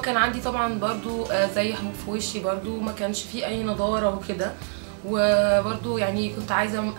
كان عندي طبعا برضو آه، زي حبوب في وشي برضو ما كانش فيه أي نضارة وكده. وبرضو يعني كنت عايزة م-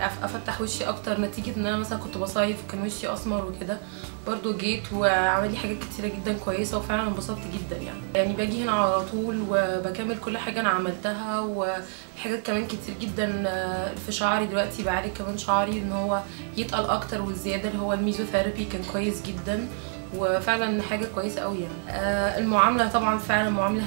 أف- أفتح وشي أكتر. نتيجة إن أنا مثلا كنت بصيف وكان وشي أسمر وكده برضو جيت وعمل لي حاجات كتيرة جدا كويسة وفعلا انبسطت جدا يعني. يعني باجي هنا على طول وبكمل كل حاجة أنا عملتها وحاجات كمان كتير جدا آه، في شعري دلوقتي. بعالج كمان شعري إن هو يتقل أكتر والزيادة اللي هو الميزوثيرابي كان كويس جدا. وفعلا حاجة كويسة قوي يعني. آه، المعاملة طبعا فعلا معاملة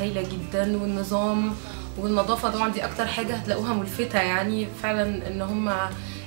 هايلة جدا والنظام والنظافة طبعا دي أكتر حاجة هتلاقوها ملفتة يعني. فعلا إن هم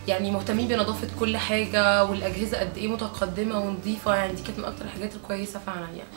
يعني مهتمين بنظافة كل حاجة والأجهزة قد إيه متقدمة ونظيفة يعني. دي كانت من أكتر الحاجات الكويسة فعلا يعني.